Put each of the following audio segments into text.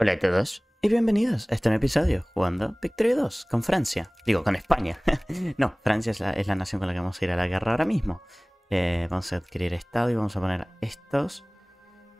Hola a todos y bienvenidos a este nuevo episodio jugando Victory 2 con Francia. Digo, con España. no, Francia es la, es la, nación con la que vamos a ir a la guerra ahora mismo. Eh, vamos a adquirir estado y vamos a poner estos.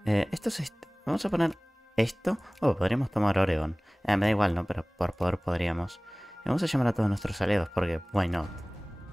Eh, estos est vamos a poner esto. Oh, podríamos tomar Oregon. Eh, me da igual, ¿no? Pero por poder podríamos. Vamos a llamar a todos nuestros aliados porque, bueno,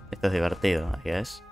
esto es divertido, es.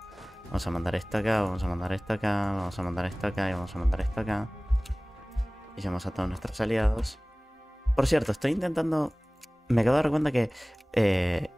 Vamos a mandar esto acá, vamos a mandar esto acá, vamos a mandar esto acá y vamos a mandar esto acá. Y llamamos a todos nuestros aliados. Por cierto, estoy intentando... Me acabo de dar cuenta que eh,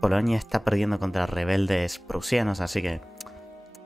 Polonia está perdiendo contra rebeldes prusianos, así que...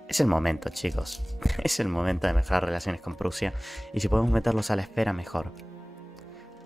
Es el momento, chicos. es el momento de mejorar relaciones con Prusia. Y si podemos meterlos a la esfera, mejor.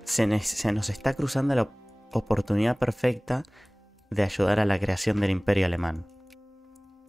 Se nos está cruzando la oportunidad perfecta de ayudar a la creación del imperio alemán.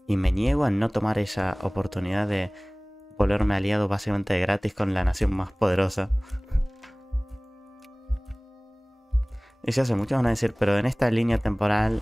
Y me niego a no tomar esa oportunidad de volverme aliado básicamente gratis con la nación más poderosa. Y ya sé, muchos van a decir, pero en esta línea temporal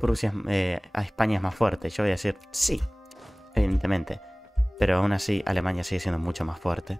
Prusia eh, a España es más fuerte. Yo voy a decir, sí, evidentemente. Pero aún así Alemania sigue siendo mucho más fuerte.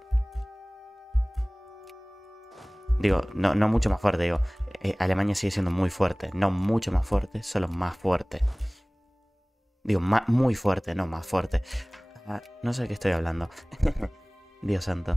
Digo, no, mucho más fuerte, digo, eh, Alemania sigue siendo muy fuerte. No mucho más fuerte, solo más fuerte. Digo, muy fuerte, no más fuerte. Ah, no sé de qué estoy hablando. Dios santo.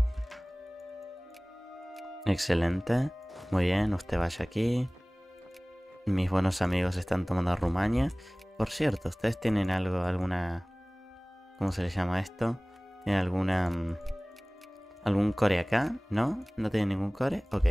Excelente. Muy bien, usted vaya aquí. Mis buenos amigos están tomando Rumania. Por cierto, ¿ustedes tienen algo, alguna... ¿Cómo se le llama esto? ¿Tienen alguna... Mm, algún core acá? ¿No? ¿No tienen ningún core? Ok.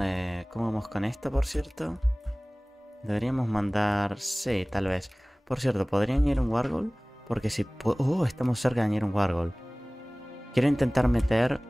Eh, ¿Cómo vamos con esto, por cierto? Deberíamos mandar... Sí, tal vez. Por cierto, ¿podría añadir un Wargol? Porque si... Oh, estamos cerca de añadir un Wargol. Quiero intentar meter...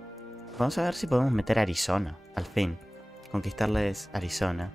Vamos a ver si podemos meter Arizona, al fin. Conquistarles Arizona.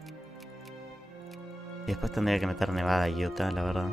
Y después tendría que meter Nevada y Utah, la verdad.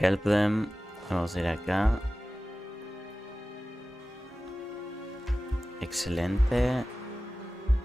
Help them. Vamos a ir acá. Excelente.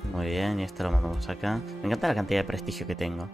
Muy bien, y esto lo mandamos acá. Me encanta la cantidad de prestigio que tengo.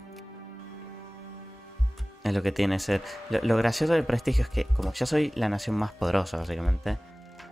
Es lo que tiene ser... Lo, gracioso del prestigio es que, como ya soy la nación más poderosa, básicamente,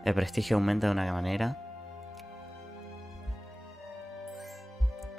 el prestigio aumenta de una manera.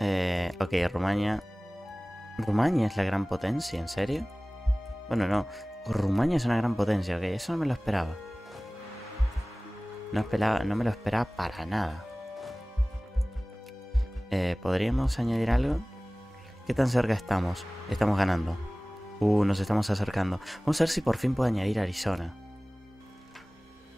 Eh, ok, Rumania. ¿Rumania es la gran potencia? ¿En serio? Bueno, no. Rumania es una gran potencia, ok. Eso no me lo esperaba. No, esperaba, no me lo esperaba para nada. Eh, ¿Podríamos añadir algo? ¿Qué tan cerca estamos? Estamos ganando. Uh, nos estamos acercando. Vamos a ver si por fin puedo añadir Arizona.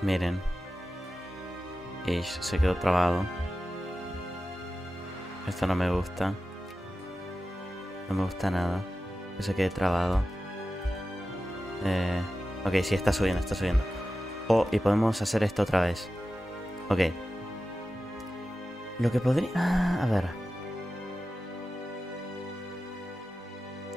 Miren. Ish, se quedó trabado. Esto no me gusta. No me gusta nada. Que se quede trabado. Eh, ok, sí, está subiendo, está subiendo. Oh, y podemos hacer esto otra vez. Ok. Lo que podría... Ah, a ver.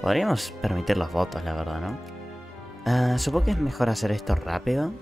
Podríamos permitir los votos, la verdad, ¿no? Ah, supongo que es mejor hacer esto rápido.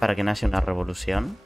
Para que nace una revolución.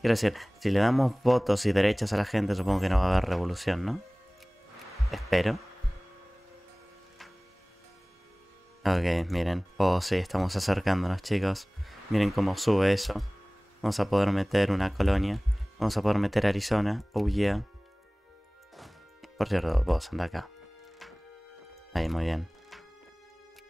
Quiero decir, si le damos votos y derechos a la gente, supongo que no va a haber revolución, ¿no? Espero. Ok, miren. Oh, sí, estamos acercándonos, chicos. Miren cómo sube eso. Vamos a poder meter una colonia. Vamos a poder meter Arizona. Oh yeah. Por cierto, vos anda acá. Ahí, muy bien.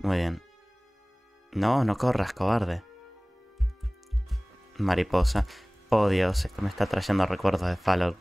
Muy bien. No, no corras, cobarde. Mariposa. Oh Dios, esto me está trayendo recuerdos de Fallout.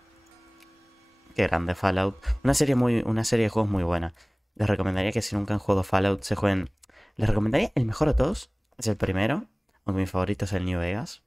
Qué grande Fallout. Una serie muy, una serie de juegos muy buena. Les recomendaría que si nunca han jugado Fallout se jueguen. Les recomendaría el mejor de todos. Es el primero. Aunque mi favorito es el New Vegas.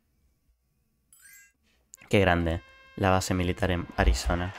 Qué grande. La base militar en Arizona.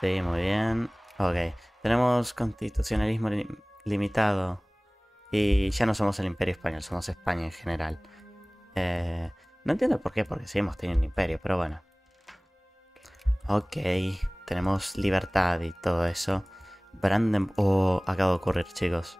Sí, muy bien. Ok. Tenemos constitucionalismo limitado. Y ya no somos el imperio español, somos España en general. Eh, no entiendo por qué, porque tenido un imperio, pero bueno. Ok, tenemos libertad y todo eso. Branden... Oh, acaba de ocurrir, chicos.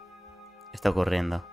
Está ocurriendo.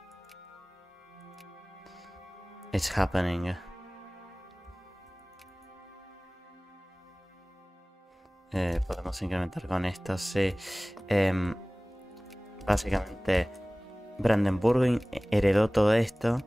It's happening. Eh, podemos incrementar con esto, sí. Em, básicamente Brandenburgo heredó todo esto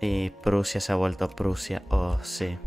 y Prusia se ha vuelto Prusia. Oh, sí.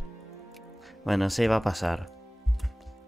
Bueno, sí va a pasar.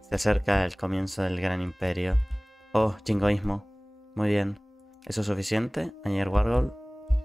Se acerca el comienzo del gran imperio. Oh, jingoísmo. Muy bien. ¿Eso es suficiente? Añadir Wargol.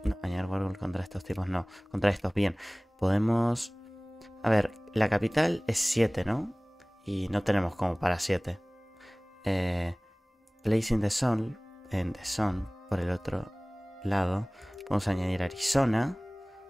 No, añadir Wargol contra estos tipos no. Contra estos, bien. Podemos... A ver, la capital es 7, ¿no? Y no tenemos como para 7. Eh, Placing the Sun, en The Sun, por el otro lado. Vamos a añadir Arizona,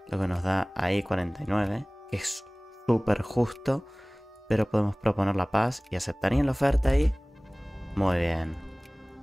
lo que nos da ahí 49, que es súper justo. Pero podemos proponer la paz y aceptarían la oferta ahí. Muy bien.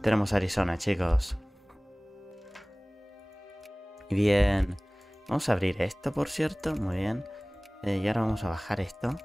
Tenemos Arizona, chicos. Bien. Vamos a abrir esto, por cierto. Muy bien. Eh, y ahora vamos a bajar esto.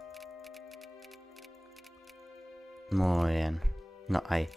Muy bien. No, ahí.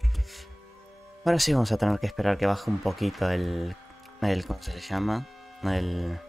Ahora sí vamos a tener que esperar que baje un poquito el... el ¿Cómo se llama? El...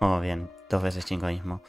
Oh, bien. Dos veces cinco mismo.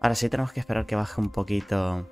Ahora sí tenemos que esperar que baje un poquito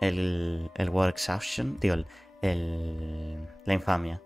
el, el Work Exhaustion. Digo, el, la infamia.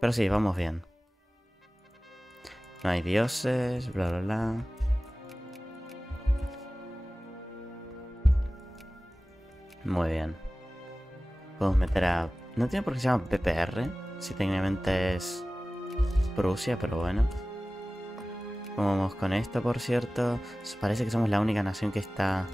Pero sí, vamos bien. No hay dioses, bla bla bla. Muy bien. Podemos meter a... No tiene por qué se llama PPR. Si técnicamente es Prusia, pero bueno. ¿Cómo vamos con esto, por cierto? Parece que somos la única nación que está...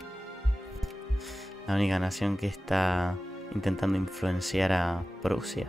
La única nación que está intentando influenciar a Prusia.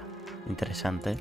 Interesante.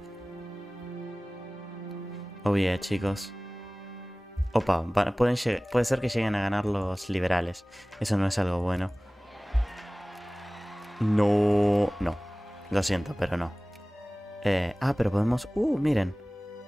Oh yeah, chicos. Opa, pueden puede ser que lleguen a ganar los liberales. Eso no es algo bueno. No, no. Lo siento, pero no. Eh, ah, pero podemos... Uh, miren.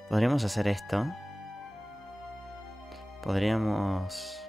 Podríamos hacer esto. Podríamos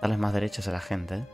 darles más derechos a la gente.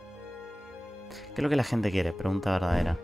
¿Qué es lo que la gente quiere? Pregunta verdadera.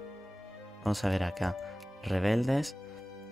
Vamos a ver acá. Rebeldes.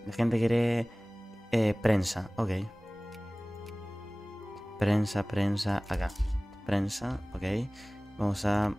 La gente quiere eh, prensa. Ok. Prensa, prensa. Acá. Prensa. Ok. Vamos a...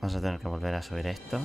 Vamos a tener que volver a subir esto.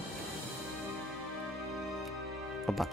Opa.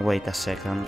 Wait a second.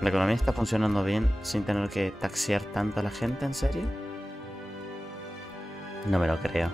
¿La economía está funcionando bien sin tener que taxear tanto a la gente, en serio? No me lo creo.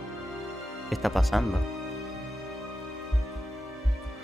¿Qué está pasando?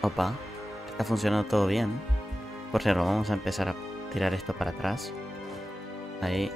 Opa, está funcionando todo bien. Por cierto, vamos a empezar a tirar esto para atrás. Ahí.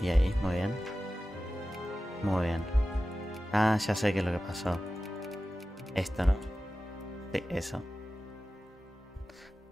Y ahí, muy bien. Muy bien. Ah, ya sé qué es lo que pasó. Esto, ¿no? Eso.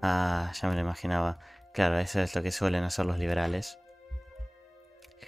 Ah, ya me lo imaginaba. Claro, eso es lo que suelen hacer los liberales.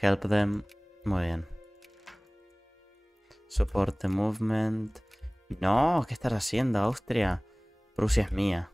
Help them. Muy bien. Support the movement. No, ¿qué estás haciendo, Austria? Prusia es mía.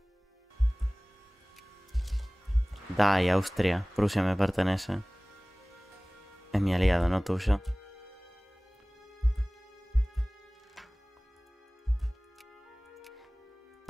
Die, Austria. Prusia me pertenece. Es mi aliado, no tuyo.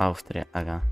Austria, acá.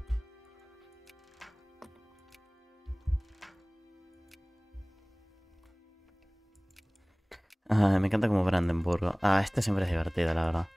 me encanta como Brandenburgo. Ah, este siempre es divertido, la verdad.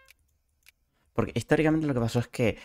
Porque históricamente lo que pasó es que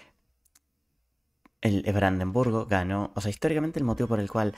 el Brandenburgo ganó. O sea, históricamente el motivo por el cual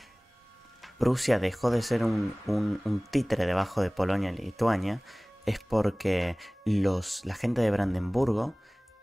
Prusia dejó de ser un, un, títere debajo de Polonia y Lituania es porque los, la gente de Brandenburgo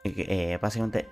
eh, eh, básicamente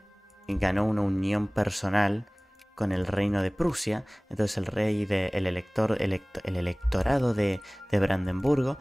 ganó una unión personal con el reino de Prusia. Entonces el rey de, el elector, el electorado de, de Brandenburgo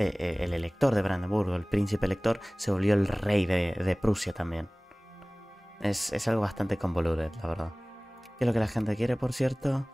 eh, eh, el elector de Brandenburgo, el príncipe elector, se volvió el rey de, Prusia también. Es, algo bastante convoluted, la verdad. ¿Qué es lo que la gente quiere, por cierto?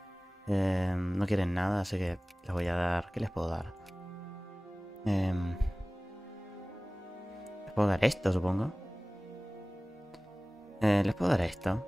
Eh, no quieren nada, así que les voy a dar... ¿Qué les puedo dar? Em, les puedo dar esto, supongo. Les puedo dar esto.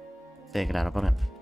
Sí, claro, ¿por qué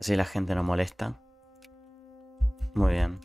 Así la gente no molesta. Muy bien.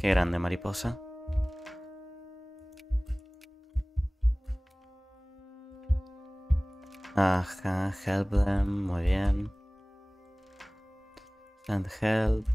Qué grande mariposa. Ajá, help them, muy bien. Send help.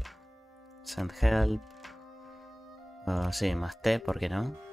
Send help. Uh, sí, más T, ¿por qué no?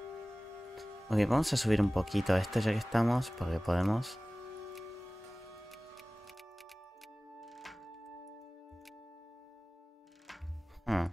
Ok, vamos a subir un poquito esto ya que estamos, porque podemos. Hmm.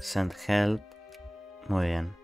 Send help. Muy bien.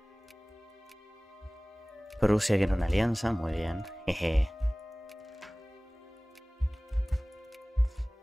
Prusia quiere una alianza, muy bien. Jeje.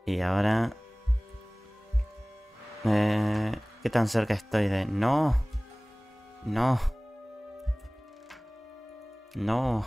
Y ahora... Eh, ¿Qué tan cerca estoy de...? No. No. No.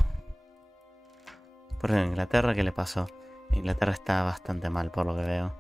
Por Inglaterra, ¿qué le pasó? Inglaterra está bastante mal, por lo que veo.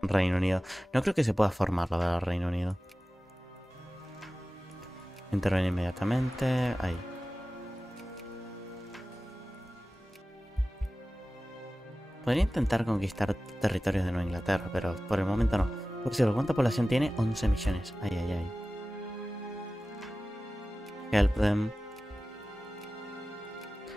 Reino Unido. No creo que se pueda formar, la verdad, Reino Unido. Intervenir inmediatamente. Ahí. Podría intentar conquistar territorios de Nueva Inglaterra, pero por el momento no. Por cierto, ¿cuánta población tiene? 11 millones. Ay, ay, ay. Help them.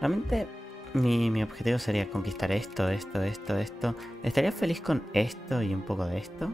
Realmente mi, mi objetivo sería conquistar esto, esto, esto, esto. Estaría feliz con esto y un poco de esto.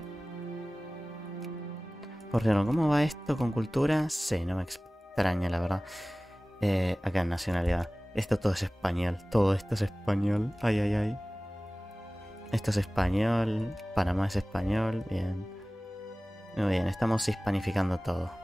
Por cierto, ¿cómo va esto con cultura? Sí, no me extraña, la verdad. Eh, acá en nacionalidad. Esto todo es español. Todo esto es español. Ay, ay, ay. Esto es español. Panamá es español. Bien. Muy bien, estamos hispanificando todo.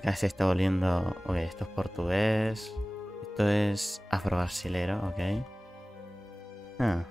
Acá se está volviendo... Ok, esto es portugués. Esto es afro-brasilero, ok. Ah.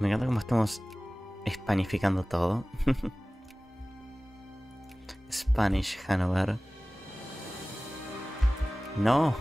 Me encanta cómo estamos hispanificando todo. Spanish Hanover. No.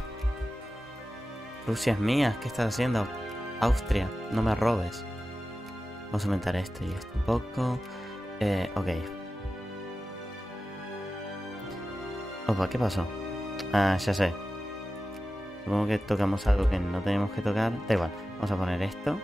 Rusia es mía. ¿Qué estás haciendo? Austria, no me robes. Vamos a aumentar esto y esto un poco. Eh, ok. Opa, ¿qué pasó? Ah, ya sé. Supongo que tocamos algo que no tenemos que tocar. Da igual. Vamos a poner esto.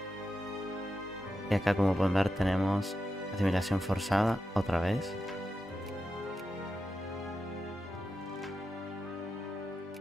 Y acá como pueden ver tenemos asimilación forzada otra vez.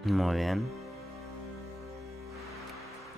Muy bien.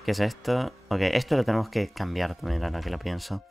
¿Qué es esto? Ok, esto lo tenemos que cambiar también ahora que lo pienso.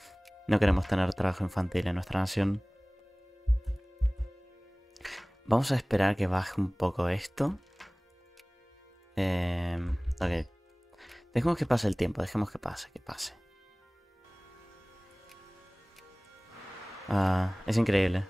No queremos tener trabajo infantil en nuestra nación. Vamos a esperar que baje un poco esto. Eh, ok. Dejemos que pase el tiempo, dejemos que pase, que pase. Ah, es increíble.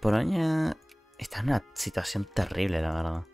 Polonia está en una situación terrible, la verdad.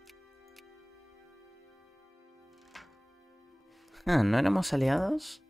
Ah, ¿no éramos aliados?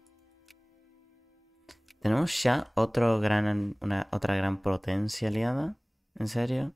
¿Tenemos ya otro gran, una, otra gran potencia aliada? ¿En serio?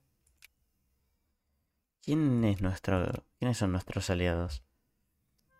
¿Quién es nuestro, ¿Quiénes son nuestros aliados?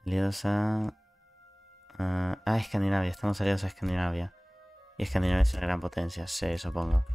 Aliados a... Uh, ah, Escandinavia. Estamos aliados a Escandinavia. Y Escandinavia es una gran potencia, sí, supongo.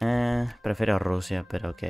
Eh, prefiero Rusia, pero ok.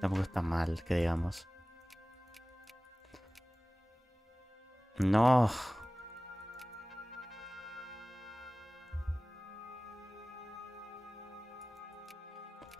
Tampoco está mal, que digamos. No.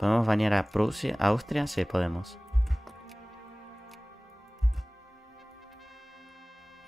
¿Podemos bañar a Prusia? ¿Austria? Sí, podemos.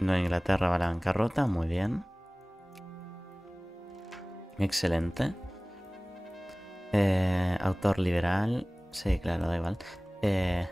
No, Inglaterra va a la bancarrota, muy bien. Excelente. Eh, autor liberal. Sí, claro, da igual. Eh,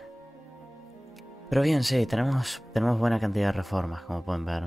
pero bien, sí, tenemos, tenemos buena cantidad de reformas, como pueden ver.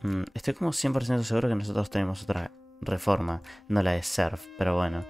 Mm, estoy como 100% seguro que nosotros tenemos otra reforma, no la de surf, pero bueno.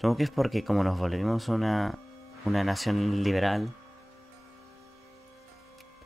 Supongo que es porque como nos volvimos una, una nación liberal.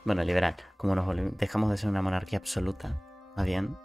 Bueno, liberal. Como nos dejamos de ser una monarquía absoluta. Más bien.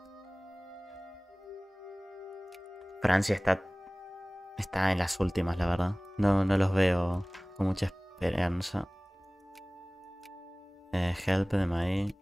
Francia está. Está en las últimas, la verdad. No, no los veo con mucha esperanza. Eh, help de ahí.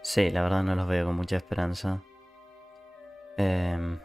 Sí, la verdad no los veo con mucha esperanza. Eh,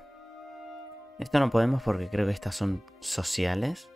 esto no podemos porque creo que estas son sociales.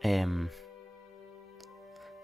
Em,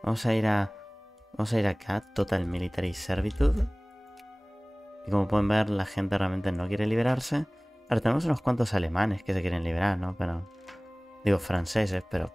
vamos a ir a... Vamos a ir acá, Total Military Servitude. Y como pueden ver, la gente realmente no quiere liberarse. Ahora tenemos unos cuantos alemanes que se quieren liberar, ¿no? Pero... Digo franceses, pero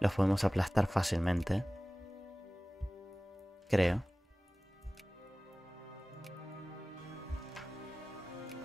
los podemos aplastar fácilmente. Creo.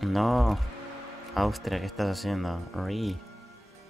No. Austria, ¿qué estás haciendo? Re.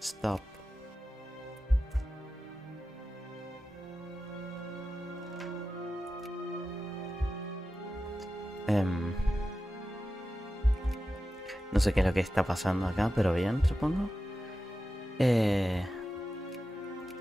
Stop. Em, no sé qué es lo que está pasando acá, pero bien, supongo. Eh,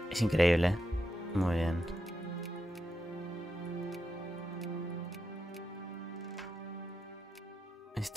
es increíble. Muy bien.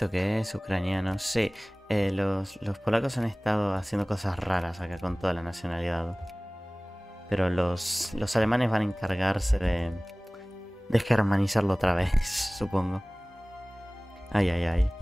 ¿Esto qué es? Ucraniano. Sí, eh, los, los polacos han estado haciendo cosas raras acá con toda la nacionalidad. Pero los, los alemanes van a encargarse de, de germanizarlo otra vez, supongo. Ay, ay, ay.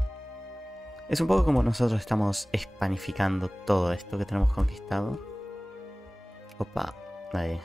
Es un poco como nosotros estamos espanificando todo esto que tenemos conquistado. Opa, ahí.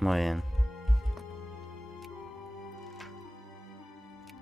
Muy bien.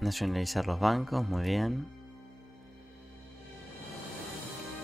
Nacionalizar los bancos, muy bien.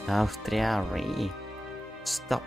Austria, re. Stop.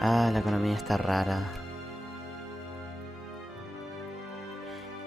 Ah, la economía está rara.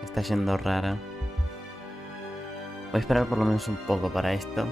Está yendo rara. Voy a esperar por lo menos un poco para esto.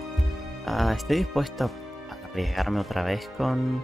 Ah, estoy dispuesto a arriesgarme otra vez con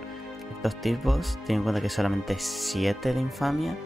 estos tipos. Ten en cuenta que solamente 7 de infamia.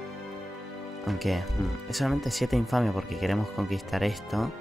Aunque es solamente 7 de infamia porque queremos conquistar esto.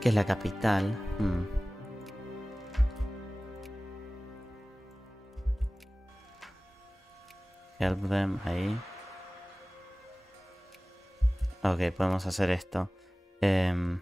Que es la capital. Mm. Help them ahí. Ok, podemos hacer esto. Em,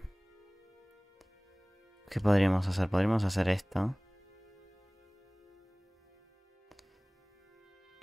¿Qué podríamos hacer? Podríamos hacer esto.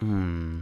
Hmm.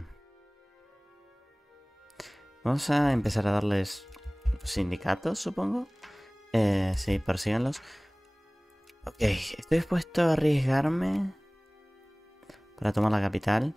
Vamos a empezar a darles sindicatos, supongo. Eh, sí, persíganlos. Ok, estoy dispuesto a arriesgarme para tomar la capital.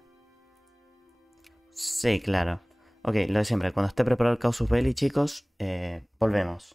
Sí, claro. Ok, lo de siempre. Cuando esté preparado el Causus Belli, chicos, eh, volvemos.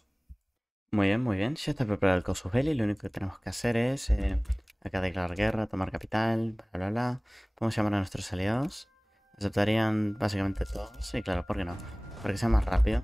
Muy bien, muy bien. Ya está preparado el Causus Belli. Lo único que tenemos que hacer es eh, acá declarar guerra, tomar capital, bla, bla, bla. Podemos llamar a nuestros aliados. Aceptarían básicamente todo. Sí, claro, ¿por qué no? Para que sea más rápido.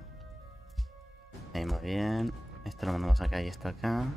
Ahí, muy bien. Esto lo mandamos acá y esto acá.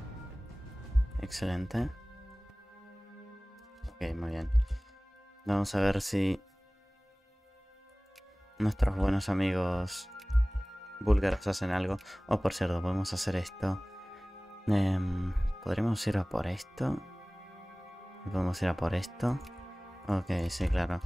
Excelente. Ok, muy bien. Vamos a ver si nuestros buenos amigos búlgaros hacen algo. Oh, por cierto, podemos hacer esto. Eh, ir a por esto. Podemos ir a por esto. Ok, sí, claro.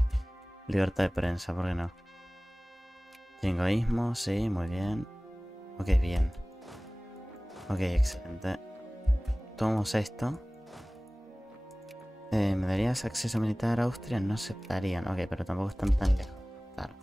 Libertad de prensa, ¿por qué no? Jingoísmo, sí, muy bien. Ok, bien. Ok, excelente. Tomamos esto. Eh, ¿Me darías acceso militar a Austria? No aceptarían. Ok, pero tampoco están tan lejos. Claro.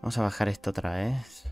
Vamos a bajar esto otra vez.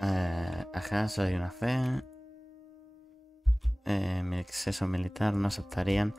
Eh, ajá, soy una fe. Eh, mi acceso militar no aceptarían.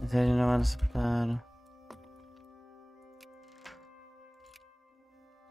¿En serio no van a aceptar?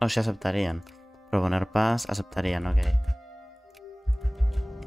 No, ya aceptarían. Proponer paz, aceptarían, ok.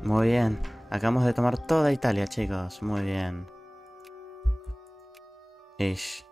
Muy bien. Acabamos de tomar toda Italia, chicos. Muy bien. Ish.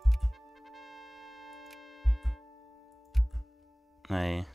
Ahí.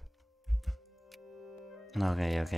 Ok, ok.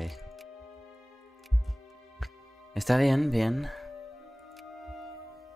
Está bien, bien.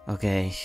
Ok,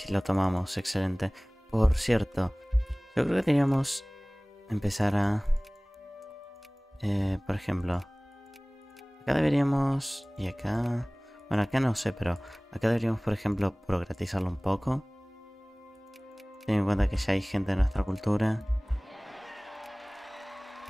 lo tomamos, excelente. Por cierto, yo creo que teníamos empezar a... Eh, por ejemplo, acá deberíamos... Y acá... Bueno, acá no sé, pero acá deberíamos, por ejemplo, burocratizarlo un poco. Ten en cuenta que ya hay gente de nuestra cultura.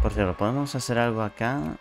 Por cierto, ¿podemos hacer algo acá?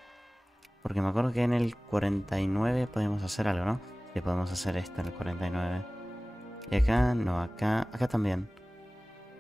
Porque me acuerdo que en el 49 podíamos hacer algo, ¿no? Sí, podemos hacer esto en el 49. Y acá, no, acá, acá también.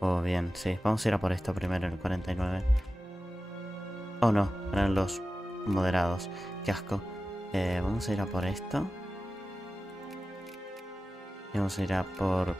Oh, bien, sí. Vamos a ir a por esto primero el 49. Oh, no, eran los moderados. Qué asco. Eh, vamos a ir a por esto. Y vamos a ir a por...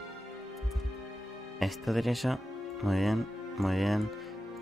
Esto, diría yo. Muy bien, muy bien,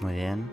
muy bien.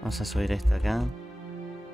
Vamos a subir esto acá.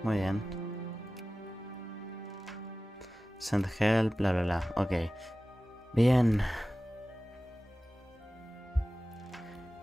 Muy bien. Send help, bla bla bla. Ok. Bien.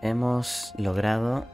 Hemos logrado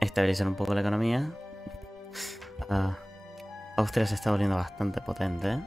estabilizar un poco la economía. Ah, Austria se está volviendo bastante potente.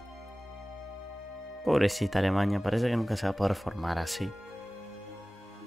Pobrecita Alemania, parece que nunca se va a poder formar así.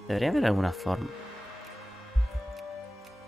Debería haber alguna forma.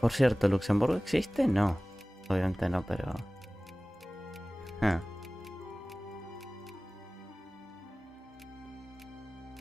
Por cierto, ¿Luxemburgo existe? No. Obviamente no, pero... Ah.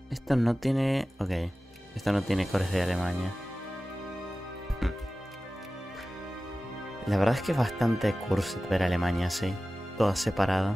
Esto no tiene... Ok. Esto no tiene cores de Alemania. La verdad es que es bastante curso ver Alemania así. Toda separada.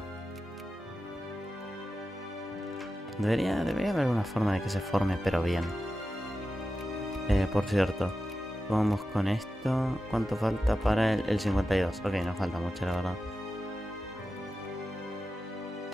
Debería, debería haber alguna forma de que se forme, pero bien. Eh, por cierto, vamos con esto. ¿Cuánto falta para el, el 52? Ok, no falta mucho, la verdad.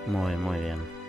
Muy, muy bien.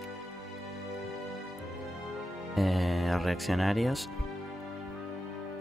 Reaccionarios.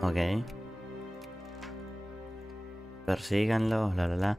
Ok. Persíganlos, bla, bla, bla.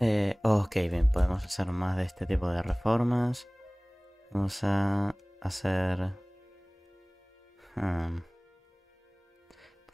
Eh, ok, bien, podemos hacer más de este tipo de reformas. Vamos a hacer... Hmm.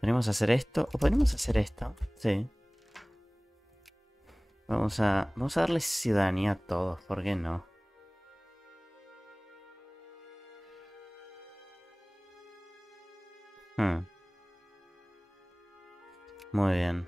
Podríamos hacer esto. O podríamos hacer esto. Sí. Vamos a, vamos a darle ciudadanía a todos. ¿Por qué no? Hmm. Muy bien.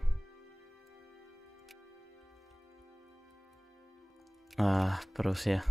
Ah, Prusia.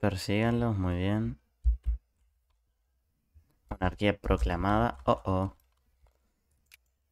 Persíganlos, muy bien. Monarquía proclamada. Oh, oh.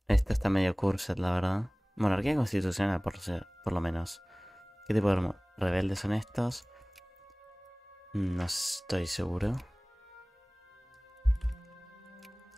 Esto está medio cursed, la verdad. Monarquía constitucional, por, por lo menos. ¿Qué tipo de rebeldes son estos? No estoy seguro.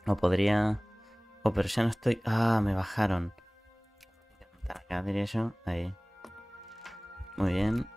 O podría... Oh, pero ya no estoy... Ah, me bajaron. Acá diría yo. Ahí. Muy bien.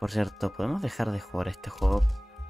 Por cierto, ¿podemos dejar de jugar este juego,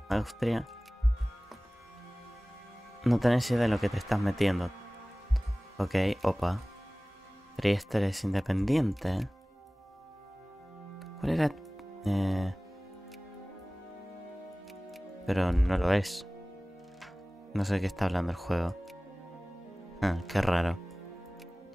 Austria? No tenés idea de lo que te estás metiendo. Ok, opa. Trieste es independiente. ¿Cuál era? Eh... Pero no lo es. No sé de qué está hablando el juego. Ah, qué raro.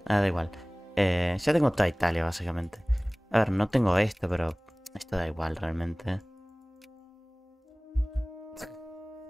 Ah, da igual. Eh, ya tengo toda Italia, básicamente. A ver, no tengo esto, pero esto da igual realmente.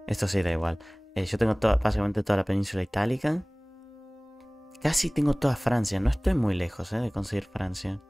Esto sí da igual. Eh, yo tengo básicamente toda la península itálica. Casi tengo toda Francia. No estoy muy lejos eh, de conseguir Francia.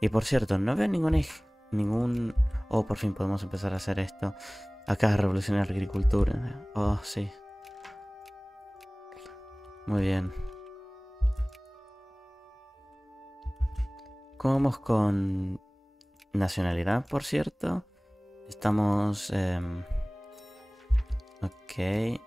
Y por cierto, no veo ningún eje. Ningún... Oh, por fin podemos empezar a hacer esto. Acá revolucionar la agricultura. Oh, sí. Muy bien. ¿Cómo vamos con nacionalidad, por cierto? Estamos... Eh... Ok.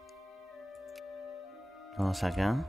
Vamos acá.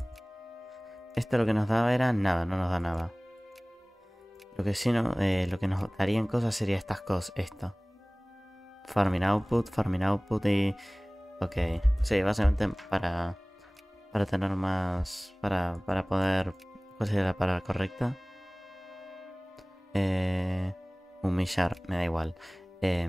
Esto lo que nos daba era nada, no nos da nada. Lo que sí no, eh, lo que nos darían cosas sería estas cosas, esto. Farming output, farming output y... Ok, sí, básicamente para... Para tener más... Para, para poder... ¿Cuál sería la palabra correcta? Eh, humillar, me da igual. Eh,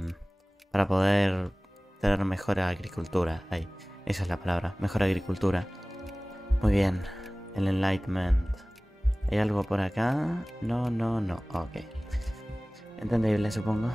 para poder tener mejor agricultura. Ahí, esa es la palabra, mejor agricultura. Muy bien, el Enlightenment. ¿Hay algo por acá? No, no, no. Ok. Entendible, supongo.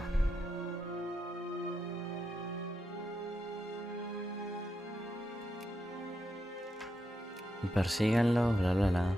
Persíganlo, bla, bla, bla.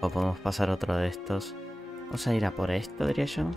O podemos pasar otro de estos. Vamos a ir a por esto, diría yo.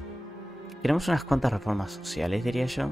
Queremos unas cuantas reformas sociales, diría yo.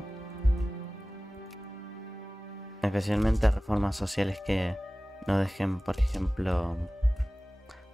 Especialmente reformas sociales que no dejen, por ejemplo...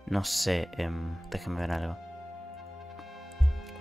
No sé, em, déjenme ver algo.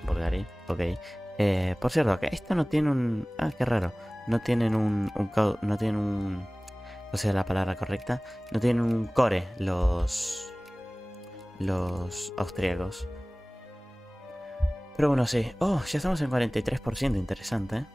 Bulgari, ok. Eh, por cierto, que esto no tiene un... Ah, qué raro. No tienen un... no tienen un... O sea, la palabra correcta. No tienen un core los... Los austríacos. Pero bueno, sí. Oh, ya estamos en 43%. Interesante. ¿eh?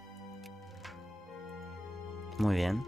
Muy bien.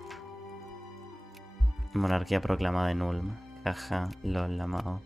Monarquía proclamada en Ulm. Caja, lol, amado.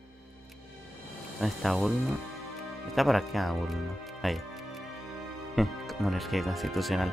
¿Dónde está Ulm? Está por acá, Ulmo. Ahí. Monarquía constitucional.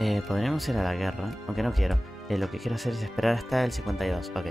Eh, podríamos ir a la guerra, aunque no quiero. Eh, lo que quiero hacer es esperar hasta el 52. Ok.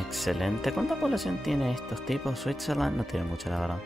Excelente. ¿Cuánta población tiene estos tipos? Switzerland no tiene mucho, la verdad.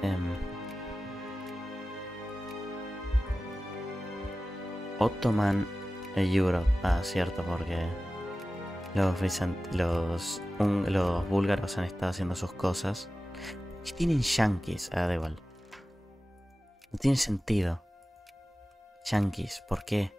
Em. Ottoman Europe. Ah, cierto, porque los, búlgaros han estado haciendo sus cosas. ¿Qué tienen yankees? Ah, da igual. No tiene sentido. Yankees, ¿por qué?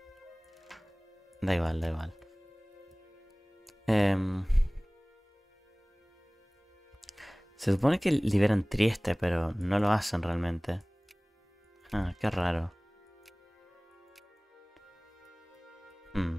Da igual, da igual. Eh, se supone que liberan Trieste, pero no lo hacen realmente. Ah, qué raro. Hmm.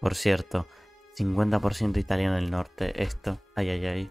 Por cierto, 50% italiano del norte, esto. Ay, ay, ay.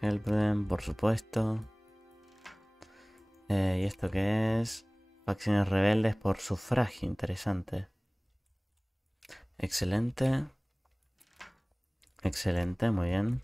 Help por supuesto. Eh, ¿Y esto qué es? Facciones rebeldes por sufragio, interesante. Excelente. Excelente, muy bien.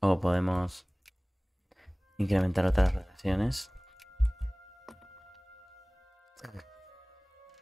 O podemos incrementar otras relaciones.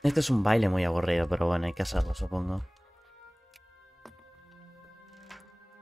Esto es un baile muy aburrido, pero bueno, hay que hacerlo, supongo.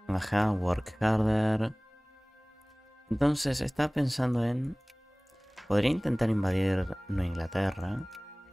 Ajá, work harder. Entonces, estaba pensando en... Podría intentar invadir Nueva Inglaterra,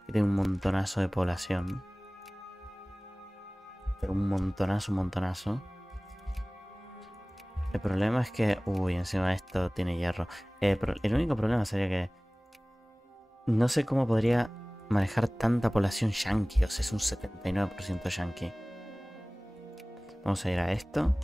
que tiene un montonazo de población un montonazo, un montonazo. El problema es que... Uy, encima esto tiene hierro. Eh, el único problema sería que... No sé cómo podría manejar tanta población yankee. O sea, es un 79% yankee. Vamos a ir a esto.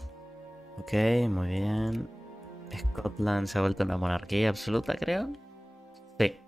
Ok, muy bien. Scotland se ha vuelto una monarquía absoluta, creo. Sí.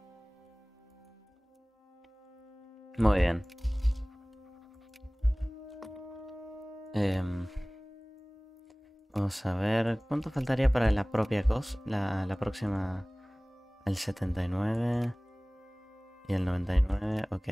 Muy bien. Em, vamos a ver. ¿Cuánto faltaría para la propia cosa? La, la próxima. El 79. Y el 99. Ok.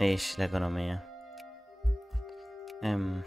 Ish, la economía. Um,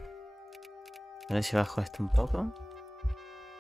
a ver si bajo esto un poco.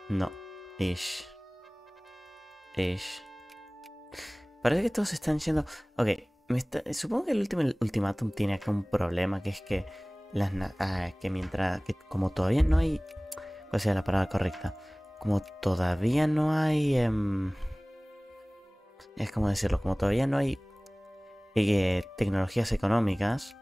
No. Ish. Ish. Parece que todos están yendo... Ok. supongo que el último ultimátum tiene acá un problema que es que las ah, que mientras que como todavía no hay cuál sea la palabra correcta como todavía no hay em, es como decirlo como todavía no hay eh, tecnologías económicas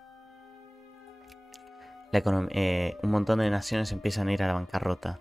la eh, un montón de naciones empiezan a ir a la bancarrota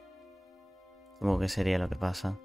supongo que sería lo que pasa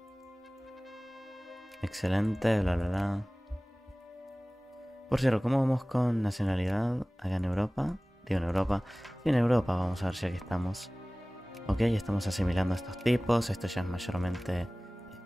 excelente bla bla bla por cierto cómo vamos con nacionalidad acá en Europa Digo, en Europa. Y en Europa, vamos a ver si aquí estamos. Ok, estamos asimilando a estos tipos. Esto ya es mayormente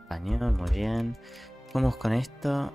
español, muy bien. Vamos con esto.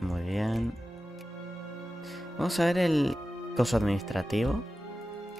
Muy bien. Vamos a ver el coso administrativo.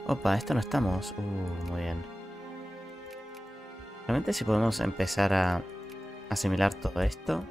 Opa, esto no estamos. Uh, muy bien. Realmente si podemos empezar a asimilar todo esto.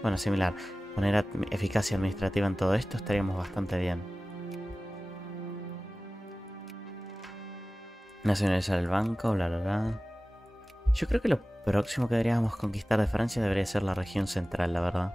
Bueno, asimilar. Poner eficacia administrativa en todo esto estaríamos bastante bien. Nacionalizar el banco, bla bla bla. Yo creo que lo próximo que deberíamos conquistar de Francia debería ser la región central, la verdad.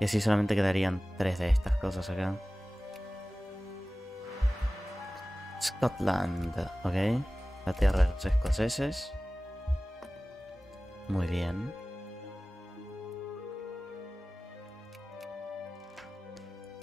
Y así solamente quedarían tres de estas cosas acá. Scotland, ok. La tierra de los escoceses. Muy bien.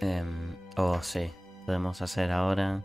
Um, oh, sí. Podemos hacer ahora...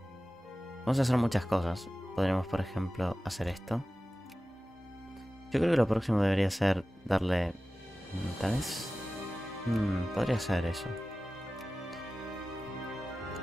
Vamos a hacer muchas cosas. Podríamos, por ejemplo, hacer esto. Yo creo que lo próximo debería ser darle... ¿Tal vez? Hmm, podría ser eso.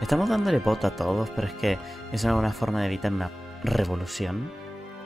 Estamos dándole voto a todos, pero es que es una forma de evitar una revolución.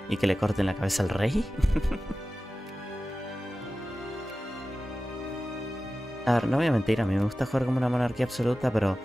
Y que le corten la cabeza al rey. a ver, no voy a mentir, a mí me gusta jugar como una monarquía absoluta, pero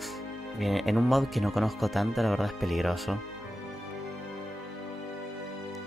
eh, en un mod que no conozco tanto, la verdad es peligroso.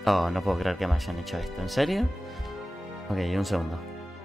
Oh, no puedo creer que me hayan hecho esto. ¿En serio? Ok, un segundo.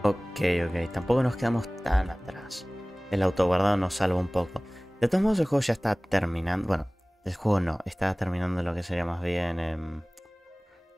Ok, ok. Tampoco nos quedamos tan atrás. El autoguardado nos salva un poco. De todos modos, el juego ya está terminando. Bueno, el juego no, está terminando lo que sería más bien em,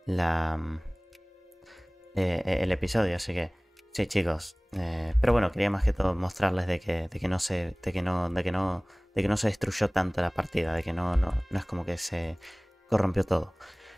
la mm, eh, eh, el episodio, así que sí, chicos. Eh, pero bueno, quería más que todo mostrarles de que, de que no se, de que no, de que no, de que no se destruyó tanto la partida, de que no, no, no es como que se corrompió todo.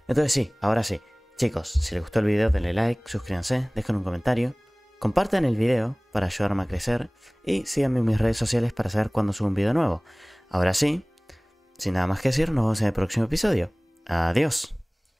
Entonces sí, ahora sí. Chicos, si les gustó el video, denle like, suscríbanse, dejen un comentario, compartan el video para ayudarme a crecer y síganme en mis redes sociales para saber cuándo subo un video nuevo. Ahora sí, sin nada más que decir, nos vemos en el próximo episodio. Adiós.